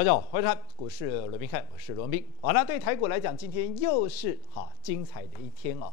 大家好，欢迎看股市罗宾看，我是罗宾。好，那对台股来讲，今天又是哈精彩的一天啊。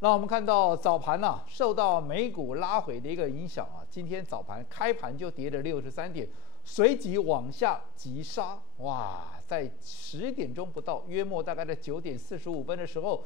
那我们看到早盘呢，受到美股拉回的一个影响啊，今天早盘开盘就跌了六十三点，随即往下急杀，哇，在十点钟不到，约莫大概在九点四十五分的时候，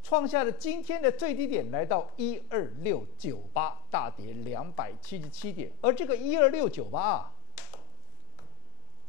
创下了今天的最低点，来到一二六九八，大跌两百七十七点，而这个一二六九八啊。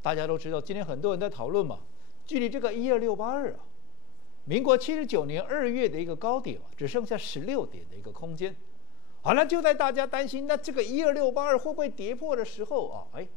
大家都知道，今天很多人在讨论嘛，距离这个一二六八二啊，民国七十九年二月的一个高点啊，只剩下十六点的一个空间。好了，就在大家担心那这个一二六八二会不会跌破的时候啊，哎，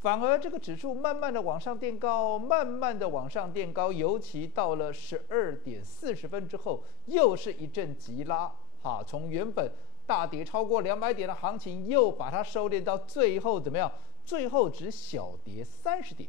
反而这个指数慢慢的往上垫高，慢慢的往上垫高，尤其到了十二点四十分之后，又是一阵急拉，哈，从原本大跌超过两百点的行情，又把它收敛到最后怎么样？最后只小跌三十点，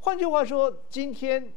换句话说，今天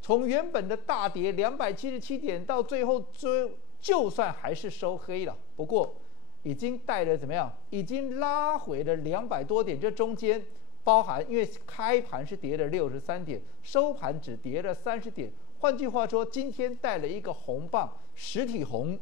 从原本的大跌两百七十七点，到最后追，就算还是收黑了，不过已经带了怎么样？已经拉回了两百多点，这中间包含因为开盘是跌了六十三点，收盘只跌了三十点。换句话说，今天带了一个红棒，实体红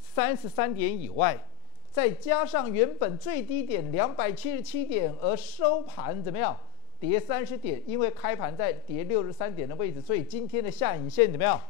三十三点以外。再加上原本最低点两百七十七点，而收盘怎么样？跌三十点，因为开盘在跌六十三点的位置，所以今天的下影线怎么样？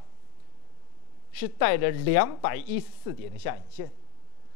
是带了两百一十四点的下影线，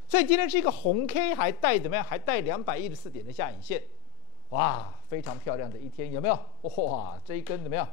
所以今天是一个红 K，还带怎么样？还带两百一十四点的下影线，哇，非常漂亮的一天，有没有？哇，这一根怎么样？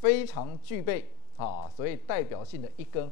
非常具备啊，所以代表性的一根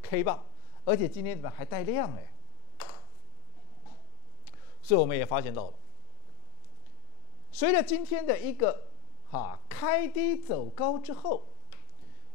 K 棒。而且今天怎么还带量哎？所以我们也发现到了，随着今天的一个哈开低走高之后，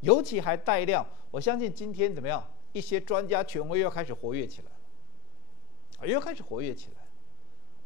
尤其还带量，我相信今天怎么样？一些专家权威又开始活跃起来了，啊，又开始活跃起来。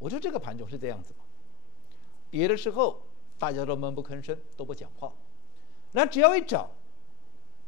我说这个盘总是这样子嘛，跌的时候大家都闷不吭声，都不讲话，那只要一涨，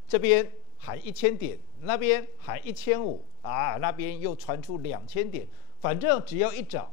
这边。喊一千点，那边喊一千五啊，那边又传出两千点，反正只要一涨，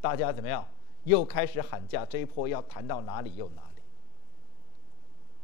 大家怎么样？又开始喊价，这一波要谈到哪里又哪里。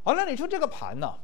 好了，你说这个盘呢，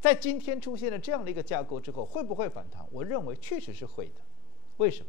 在今天出现了这样的一个架构之后，会不会反弹？我认为确实是会的。为什么？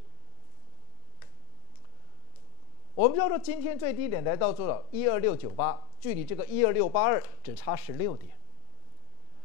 我们知道今天最低点来到多少？一二六九八，距离这个一二六八二只差十六点。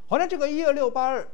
好像这个一二六八二，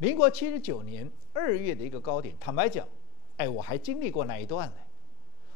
民国七十九年二月的一个高点。坦白讲，哎，我还经历过那一段呢。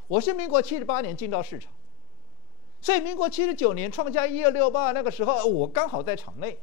我是民国七十八年进到市场，所以民国七十九年创下一二六八那个时候，我刚好在场内，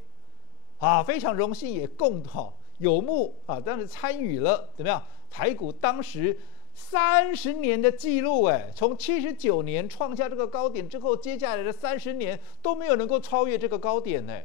啊，非常荣幸也共同有目啊，当时参与了怎么样？台股当时三十年的记录，哎，从七十九年创下这个高点之后，接下来的三十年都没有能够超越这个高点呢。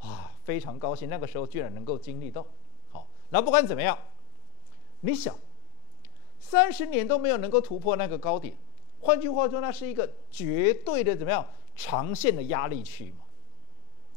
啊，非常高兴，那个时候居然能够经历到。好，那不管怎么样，你想，三十年都没有能够突破那个高点，换句话说，那是一个绝对的怎么样长线的压力区嘛？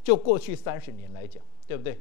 就过去三十年来讲，对不对？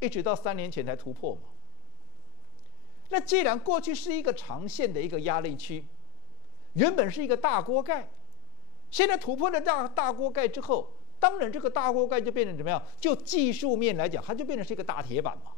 一直到三年前才突破嘛。那既然过去是一个长线的一个压力区，原本是一个大锅盖，现在突破了大大锅盖之后。当然，这个大锅盖就变成怎么样？就技术面来讲，它就变成是一个大铁板嘛。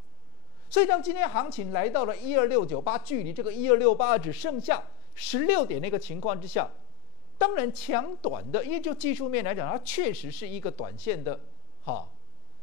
所以，当今天行情来到了一二六九八，距离这个一二六八只剩下十六点那个情况之下，当然强短的，因为就技术面来讲，它确实是一个短线的，哈，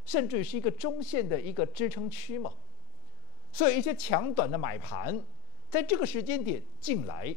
甚至是一个中线的一个支撑区嘛。所以，一些强短的买盘在这个时间点进来，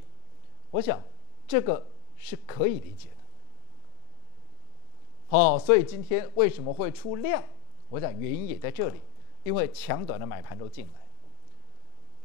我想这个是可以理解。哦，所以今天为什么会出量？我想原因也在这里，因为强短的买盘都进来。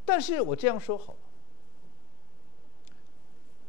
但是我这样说好了，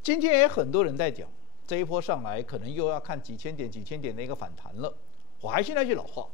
今天也很多人在讲，这一波上来可能又要看几千点、几千点的一个反弹了。我还是那句老话，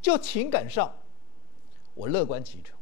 就情感上，我乐观其成。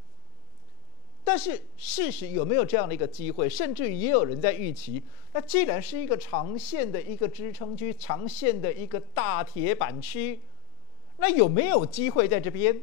但是事实有没有这样的一个机会？甚至也有人在预期，那既然是一个长线的一个支撑区、长线的一个大铁板区，那有没有机会在这边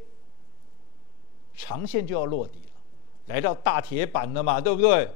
长线就要落底了，来到大铁板了嘛？对不对？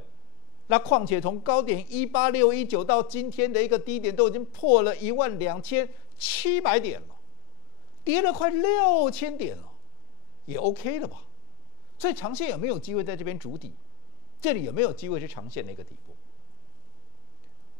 那况且从高点一八六一九到今天的一个低点，都已经破了一万两千七百点了，跌了快六千点了，也 OK 了吧？所以长线有没有机会在这边筑底？这里有没有机会是长线的一个底部？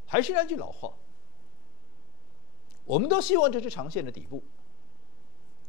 还是那句老话，我们都希望这是长线的底部，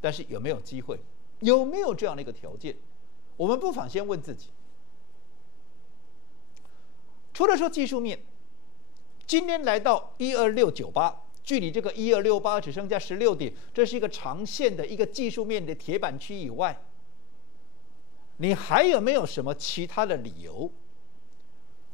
但是有没有机会？有没有这样的一个条件？我们不妨先问自己。除了说技术面，今天来到一二六九八，距离这个一二六八只剩下十六点，这是一个长线的一个技术面的铁板区以外，你还有没有什么其他的理由？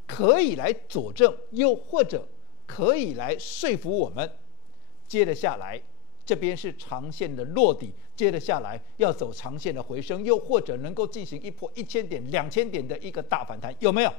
可以来佐证，又或者可以来说服我们，接着下来这边是长线的落底，接着下来要走长线的回升，又或者能够进行一波一千点、两千点的一个大反弹，有没有？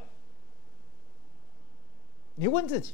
你问自己，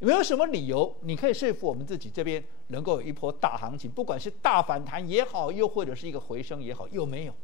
有没有什么理由，你可以说服我们自己这边能够有一波大行情，不管是大反弹也好，又或者是一个回升也好，有没有？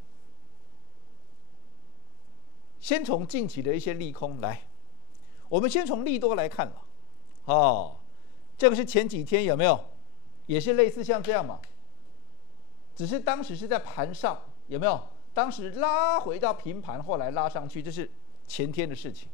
先从近期的一些利空来，我们先从利多来看了，哦，这个是前几天有没有，也是类似像这样嘛？只是当时是在盘上有没有？当时拉回到平盘，后来拉上去，这是前天的事情。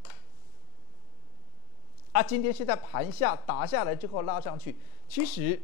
啊，今天是在盘下打下来之后拉上去，其实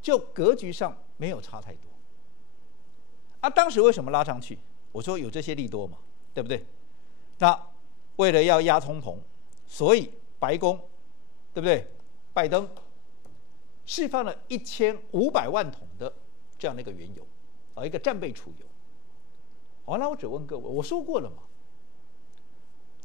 就格局上没有差太多。啊，当时为什么拉上去？我说有这些利多嘛，对不对？那为了要压通膨，所以白宫，对不对？拜登释放了一千五百万桶的这样的一个原油，啊，一个战备储油。好，那我只问各位，我说过了嘛？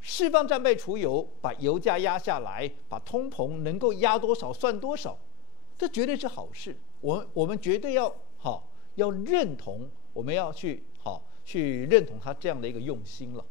释放战备储油，把油价压下来，把通膨能够压多少算多少，这绝对是好事。我我们绝对要好，要认同，我们要去好去认同他这样的一个用心了。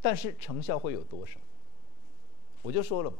但是成效会有多少？我就说了嘛，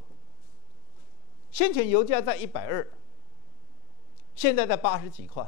先前油价在一百二，现在在八十几块，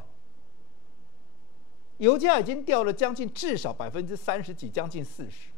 油价已经掉了将近至少百分之三十几，将近四十。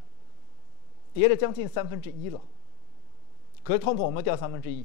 跌了将近三分之一了，可是通膨我们掉三分之一？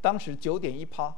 当时九点一趴，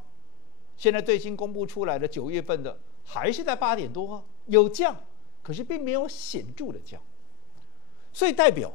现在最新公布出来的九月份的还是在八点多啊，有降，可是并没有显著的降，所以代表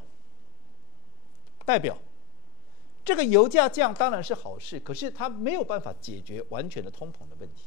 代表这个油价降当然是好事，可是它没有办法解决完全的通膨的问题。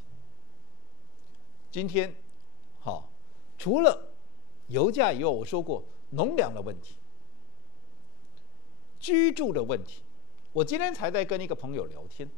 今天好，除了油价以外，我说过农粮的问题。居住的问题，我今天才在跟一个朋友聊天，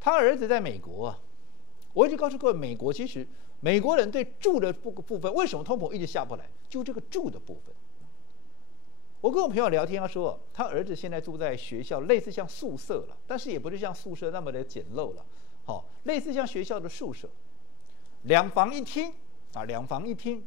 他儿子在美国啊，我已经告诉各位，美国其实美国人对住的部部分，为什么通膨一直下不来？就这个住的部分。我跟我朋友聊天，他说他儿子现在住在学校，类似像宿舍了，但是也不是像宿舍那么的简陋了，好，类似像学校的宿舍，两房一厅啊，两房一厅，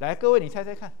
来，各位你猜猜看。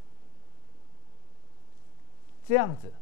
这样子，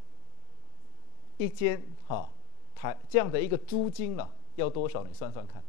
一间哈台这样的一个租金呢，要多少？你算算看，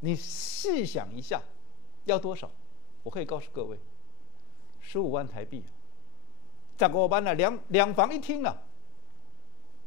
你细想一下，要多少？我可以告诉各位，十五万台币。在我班呢，两两房一厅呢，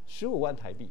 十五万台币。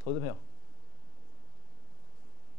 投资朋友，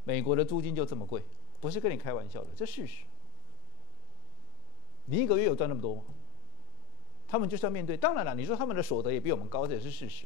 美国的租金就这么贵，不是跟你开玩笑的，这事实。你一个月有赚那么多吗？他们就是要面对，当然了，你说他们的所得也比我们高，这也是事实。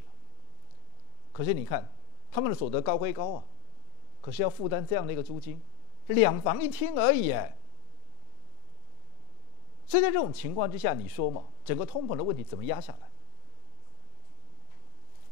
可是你看，他们的所得高归高啊，可是要负担这样的一个租金，两房一厅而已哎。所以在这种情况之下，你说嘛，整个通膨的问题怎么压下来？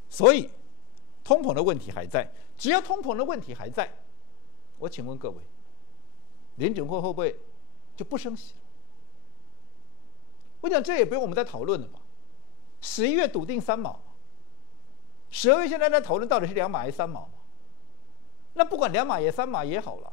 所以，通膨的问题还在，只要通膨的问题还在，我请问各位，联准会会不会就不升息了？我讲这也不用我们再讨论了吧？十一月笃定三毛，十二月现在在讨论到底是两码还是三码嘛？那不管两码也三码也好了，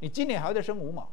你今年还要再升五码嘛？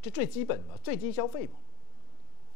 这最基本的嘛，最低消费嘛。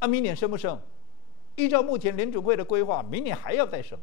那明年升不升？依照目前联准会的规划，明年还要再升。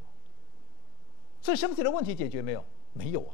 所以升息的问题解决没有？没有啊。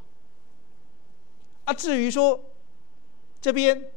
啊，至于说这边，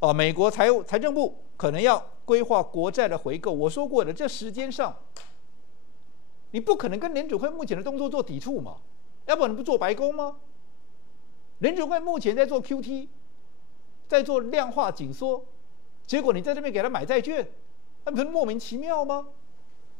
哦，美国财务财政部可能要。规划国债的回购。我说过的，这时间上，你不可能跟联储会目前的动作做抵触嘛？要不然你不做白宫吗？联储会目前在做 QT，在做量化紧缩，结果你在这边给他买债券，那不是莫名其妙吗？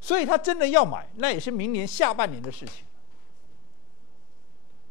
所以他真的要买，那也是明年下半年的事情。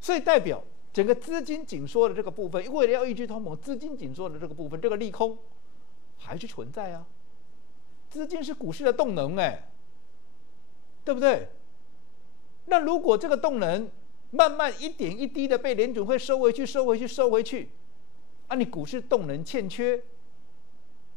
所以代表整个资金紧缩的这个部分，为了要抑制通膨，资金紧缩的这个部分，这个利空还是存在啊。资金是股市的动能，哎，对不对？那如果这个动能慢慢一点一滴的被联准会收回去、收回去、收回去，啊，你股市动能欠缺，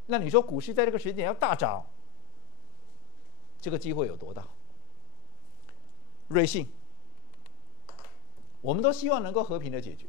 那你说股市在这个时间点要大涨，这个机会有多大？瑞信。我们都希望能够和平的解决，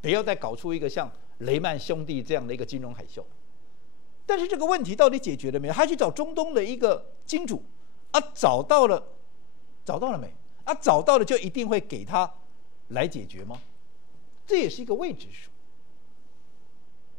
不要再搞出一个像雷曼兄弟这样的一个金融海啸。但是这个问题到底解决了没有？他去找中东的一个金主，啊，找到了，找到了没？啊，找到了就一定会给他来解决吗？这也是一个未知数。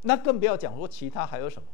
那更不要讲说其他还有什么，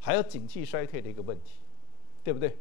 还有景气衰退的一个问题，对不对？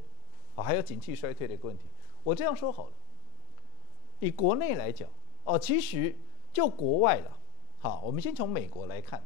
啊，还有景气衰退的一个问题。我这样说好了，以国内来讲。哦，其实就国外了，好，我们先从美国来看。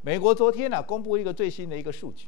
美国昨天呢公布一个最新的一个数据，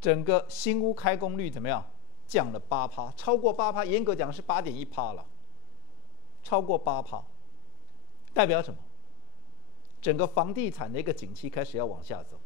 整个新屋开工率怎么样？降了八趴，超过八趴，严格讲是八点一趴了，超过八趴，代表什么？整个房地产的一个景气开始要往下走。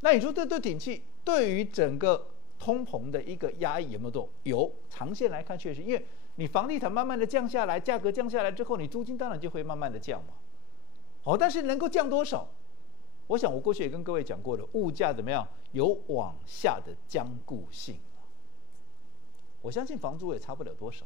那你说这对景气，对于整个通膨的一个压抑有没有作用？有，长线来看确实，因为。你房地产慢慢的降下来，价格降下来之后，你租金当然就会慢慢的降嘛。好，但是能够降多少？我想我过去也跟各位讲过的，物价怎么样有往下的僵固性我相信房租也差不了多少，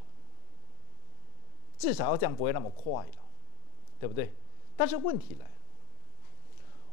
至少要降不会那么快了，对不对？但是问题来了，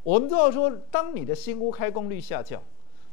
我们知道说，当你的新屋开工率下降，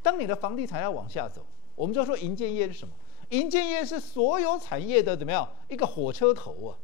当你的房地产要往下走，我们知道说银建业是什么？银建业是所有产业的怎么样一个火车头啊？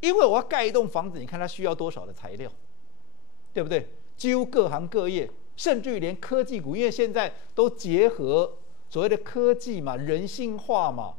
因为我要盖一栋房子，你看它需要多少的材料，对不对？几乎各行各业，甚至于连科技股，因为现在都结合所谓的科技嘛，人性化嘛，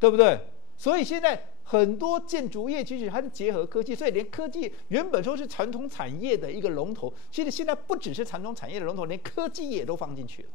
对不对？所以现在很多建筑业其实它是结合科技，所以连科技原本说是传统产业的一个龙头，其实现在不只是传统产业的龙头，连科技也都放进去了。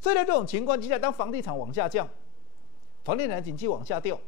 所以在这种情况之下，当房地产往下降，房地产景气往下掉，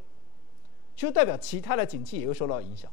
就代表其他的景气也会受到影响，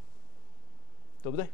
对不对？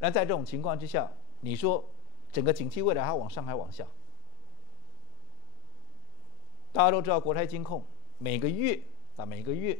那在这种情况之下，你说整个景气未来还往上还往下？大家都知道，国泰金控每个月啊每个月，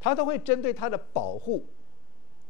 它都会针对它的保护，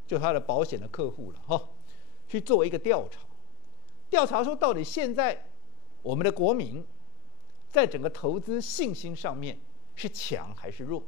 就它的保险的客户了哈，去做一个调查，调查说到底现在。我们的国民在整个投资信心上面是强还是弱？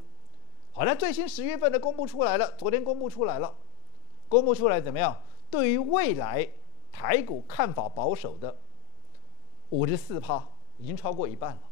好了，最新十月份的公布出来了，昨天公布出来了，公布出来怎么样？对于未来台股看法保守的五十四趴，已经超过一半了。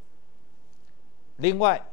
另外，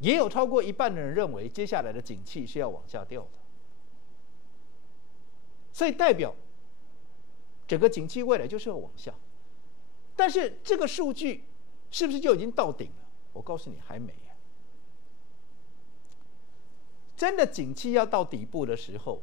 也有超过一半的人认为接下来的景气是要往下掉的，所以代表整个景气未来就是要往下。但是这个数据是不是就已经到顶了？我告诉你，还没。真的景气要到底部的时候，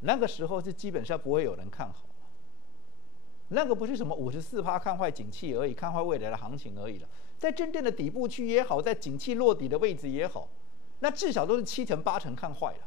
那个时候是基本上不会有人看好那个不是什么五十四趴看坏景气而已，看坏未来的行情而已了。在真正的底部区也好，在景气落底的位置也好，那至少都是七成八成看坏了。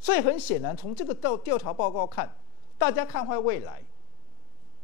所以很显然，从这个调调查报告看，大家看坏未来。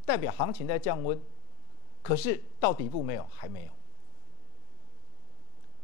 代表行情在降温，可是到底部没有，还没有。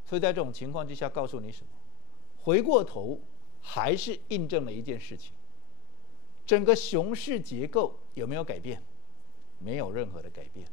所以在这种情况之下，告诉你什么？回过头还是印证了一件事情：整个熊市结构有没有改变？没有任何的改变。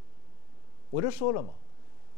我就说了嘛，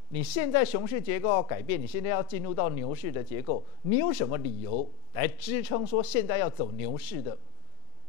你现在熊市结构要改变，你现在要进入到牛市的结构，你有什么理由来支撑说现在要走牛市的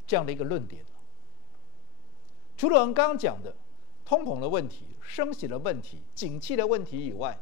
这样的一个论点？除了我们刚刚讲的通膨的问题、升息的问题、景气的问题以外，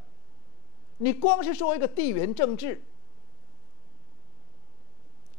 你光是说一个地缘政治，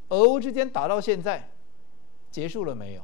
俄乌之间打到现在结束了没有？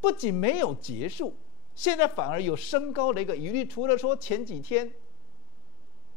不仅没有结束，现在反而有升高的一个疑虑。除了说前几天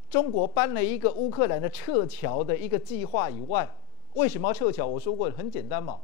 中国搬了一个乌克兰的撤侨的一个计划以外，为什么要撤侨？我说过很简单嘛，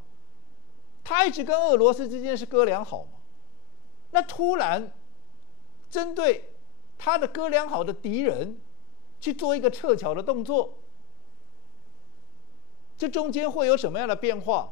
他一直跟俄罗斯之间是哥俩好嘛，那突然针对他的哥俩好的敌人去做一个撤侨的动作。这中间会有什么样的变化？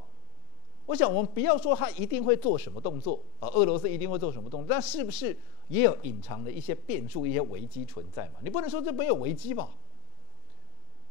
我想我们不要说他一定会做什么动作啊，俄罗斯一定会做什么动作，但是不是也有隐藏的一些变数、一些危机存在嘛？你不能说这没有危机吧？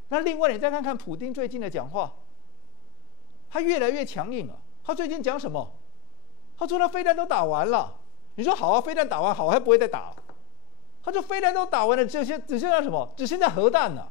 那另外你再看看普京最近的讲话，他越来越强硬了。他最近讲什么？他说他飞弹都打完了。你说好啊，飞弹打完好，还不会再打了。他说飞弹都打完了，这些只剩下什么？只剩下核弹了。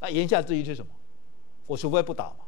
那言下之意是什么？我除非不打嘛，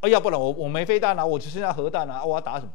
啊，要不然我我没飞弹啊，我只剩下核弹啊，我要打什么？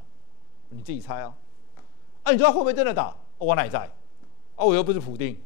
你自己猜啊！啊，你说会不会真的打？我哪在？啊，我又不是普丁。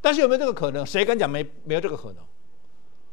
但是有没有这个可能？谁敢讲没没有这个可能？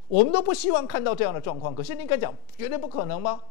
我们都不希望看到这样的状况。可是你敢讲绝对不可能吗？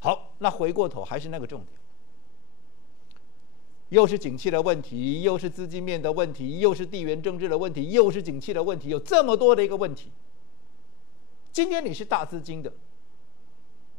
好，那回过头还是那个重点，又是景气的问题，又是资金面的问题，又是地缘政治的问题，又是景气的问题，有这么多的一个问题。今天你是大资金的，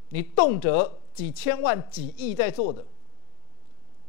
你动辄几千万、几亿在做的，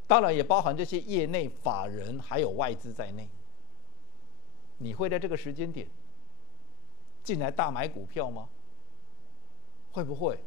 当然也包含这些业内法人还有外资在内。你会在这个时间点进来大买股票吗？会不会？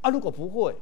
啊，如果不会，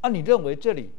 啊，你认为这里？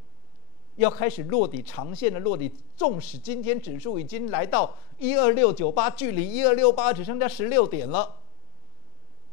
要开始落底，长线的落底。纵使今天指数已经来到一二六九八，距离一二六八只剩下十六点了，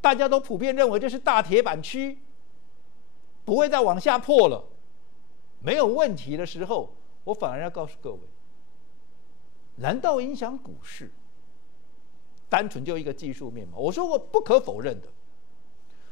大家都普遍认为这是大铁板区，不会再往下破了，没有问题的时候，我反而要告诉各位：难道影响股市？单纯就一个技术面吗？我说过不可否认的，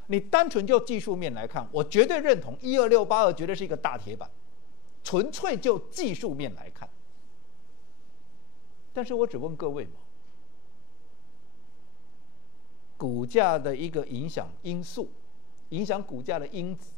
你单纯就技术面来看，我绝对认同一二六八二绝对是一个大铁板。纯粹就技术面来看，但是我只问各位嘛，股价的一个影响因素，影响股价的因子，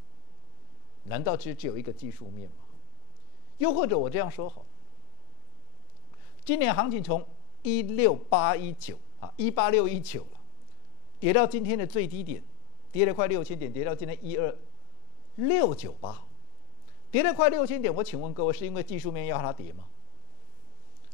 难道其实只有一个技术面吗？又或者我这样说好，今年行情从一六八一九啊一八六一九了，跌到今天的最低点，跌了快六千点，跌到今天一二六九八。跌了快六千点，我请问各位，是因为技术面要它跌吗？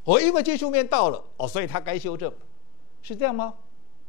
我因为技术面到了哦，所以它该修正，是这样吗？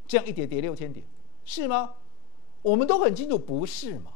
这样一跌跌六千点，是吗？我们都很清楚，不是嘛？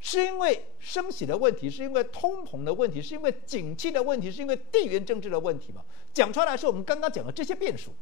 是因为升息的问题，是因为通膨的问题，是因为景气的问题，是因为地缘政治的问题嘛？讲出来是我们刚刚讲的这些变数，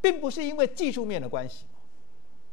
并不是因为技术面的关系。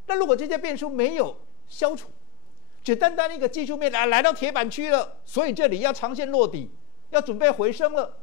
那如果这些变数没有消除？只单单一个技术面来来到铁板区了，所以这里要长线落底，要准备回升了，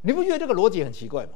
你不觉得这个逻辑很奇怪吗？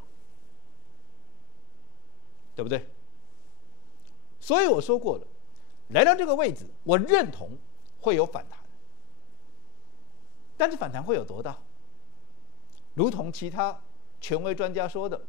对不对？所以我说过了，来到这个位置，我认同会有反弹，但是反弹会有多大？如同其他权威专家说的，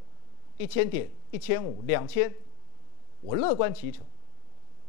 一千点、一千五、两千，我乐观其成。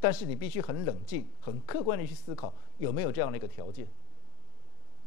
但是你必须很冷静、很客观的去思考，有没有这样的一个条件？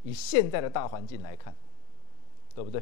以现在的大环境来看，对不对？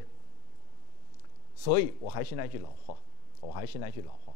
所以我还是那句老话，我还是那句老话：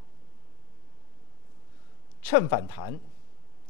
趁反弹，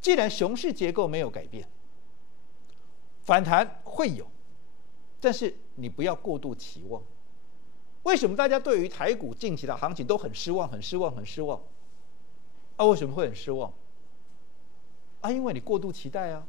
既然熊市结构没有改变，反弹会有，但是你不要过度期望。为什么大家对于台股近期的行情都很失望、很失望、很失望？啊，为什么会很失望？啊，因为你过度期待啊，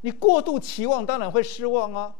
你过度期望，当然会失望啊。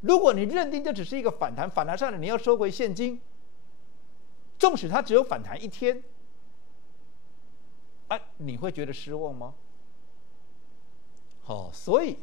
如果你认定这只是一个反弹，反弹上来你要收回现金，纵使它只有反弹一天，哎，你会觉得失望吗？好，所以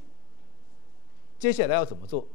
接下来要怎么做？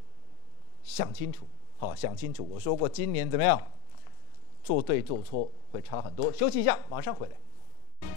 想清楚，好，想清楚。我说过，今年怎么样？做对做错会差很多。休息一下，马上回来。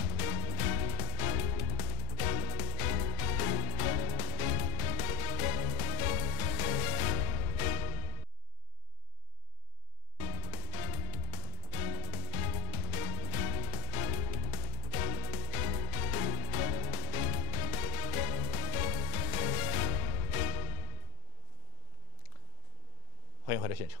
欢迎回到现场。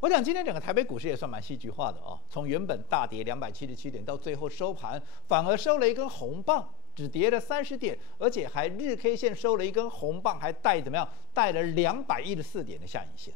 我想今天整个台北股市也算蛮戏剧化的哦，从原本大跌两百七十七点，到最后收盘反而收了一根红棒，只跌了三十点，而且还日 K 线收了一根红棒，还带怎么样？带了两百一十四点的下影线。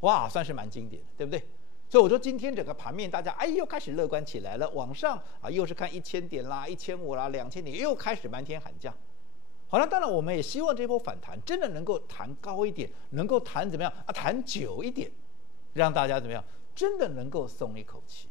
哇，算是蛮经典的，对不对？所以我说今天整个盘面，大家哎又开始乐观起来了，往上啊又是看一千点啦、一千五啦、两千点，又开始漫天喊价。好了，当然我们也希望这波反弹真的能够弹高一点，能够弹怎么样啊？弹久一点，让大家怎么样？真的能够松一口气。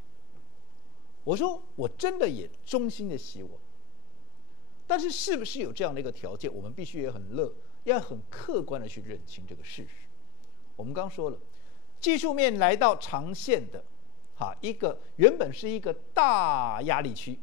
我说我真的也衷心的希望，但是是不是有这样的一个条件？我们必须也很乐，要很客观的去认清这个事实。我们刚说了，技术面来到长线的，哈一个原本是一个大压力区。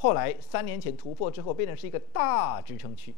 后来三年前突破之后，变成是一个大支撑区，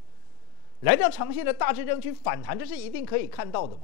来到长线的大支撑区反弹，这是一定可以看到的嘛。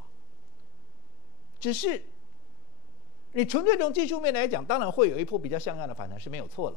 只是你纯粹从技术面来讲，当然会有一波比较像样的反弹是没有错了。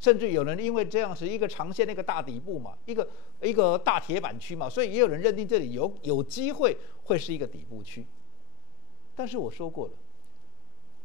甚至有人因为这样是一个长线那个大底部嘛，一个一个大铁板区嘛，所以也有人认定这里有有机会会是一个底部区。但是我说过了。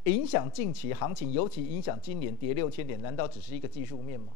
影响近期行情，尤其影响今年跌六千点，难道只是一个技术面吗？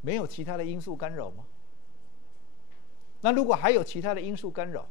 没有其他的因素干扰吗？那如果还有其他的因素干扰，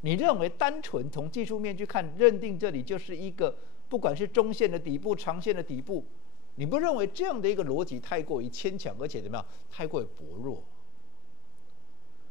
你认为单纯从技术面去看，认定这里就是一个不管是中线的底部、长线的底部，你不认为这样的一个逻辑太过于牵强，而且怎么样，太过于薄弱？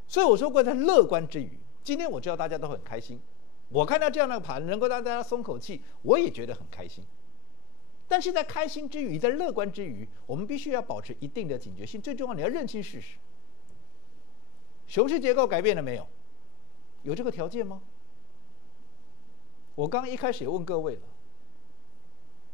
所以我说过，在乐观之余，今天我知道大家都很开心。我看到这样的盘，能够让大家松口气，我也觉得很开心。但是在开心之余，在乐观之余，我们必须要保持一定的警觉性。最重要，你要认清事实。熊市结构改变了没有？有这个条件吗？我刚一开始也问各位了。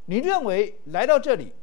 你认为来到这里，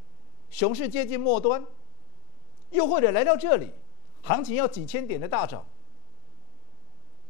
熊市接近末端，又或者来到这里，行情要几千点的大涨？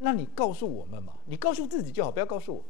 那你告诉我们嘛？你告诉自己就好，不要告诉我。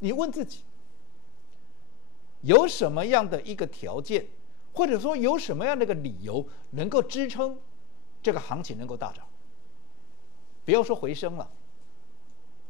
你问自己，有什么样的一个条件，或者说有什么样的一个理由，能够支撑这个行情能够大涨？不要说回升了，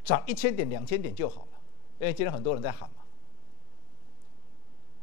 涨一千点、两千点就好了。因为今天很多人在喊嘛，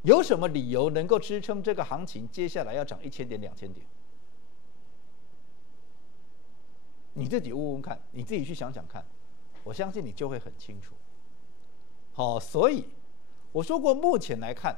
有什么理由能够支撑这个行情接下来要涨一千点、两千点？你自己问问看，你自己去想想看，我相信你就会很清楚。好，所以我说过，目前来看，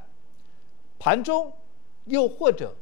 盘中又或者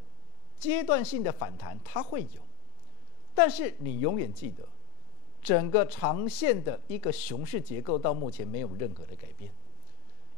阶段性的反弹它会有，但是你永远记得，整个长线的一个熊市结构到目前没有任何的改变，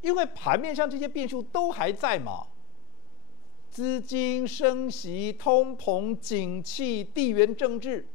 因为盘面上这些变数都还在嘛，资金升息、通膨、景气、地缘政治。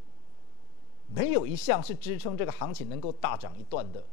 没有一项是支撑这个行情能够大涨一段的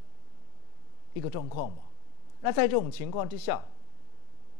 一个状况嘛？那在这种情况之下，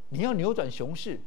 你要扭转熊市，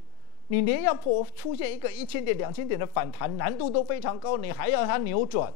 你连要破出现一个一千点、两千点的反弹难度都非常高，你还要它扭转，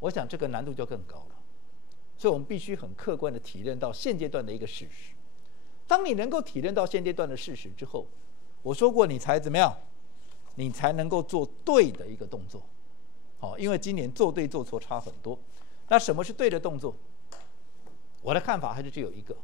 我想这个难度就更高了。所以我们必须很客观的体认到现阶段的一个事实。当你能够体认到现阶段的事实之后，我说过，你才怎么样？你才能够做对的一个动作。哦，因为今年做对做错差很多，那什么是对的动作？我的看法还是只有一个：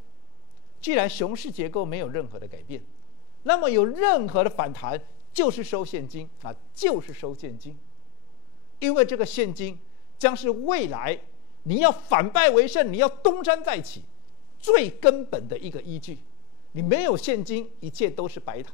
既然熊市结构没有任何的改变，那么有任何的反弹就是收现金啊，就是收现金。因为这个现金将是未来你要反败为胜、你要东山再起最根本的一个依据。你没有现金，一切都是白谈。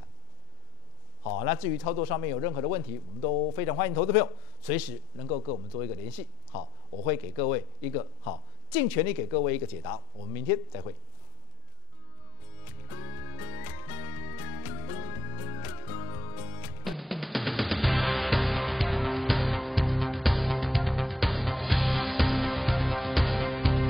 好，那至于操作上面有任何的问题，我们都非常欢迎投资朋友随时能够跟我们做一个联系。好，我会给各位一个好，尽全力给各位一个解答。我们明天再会。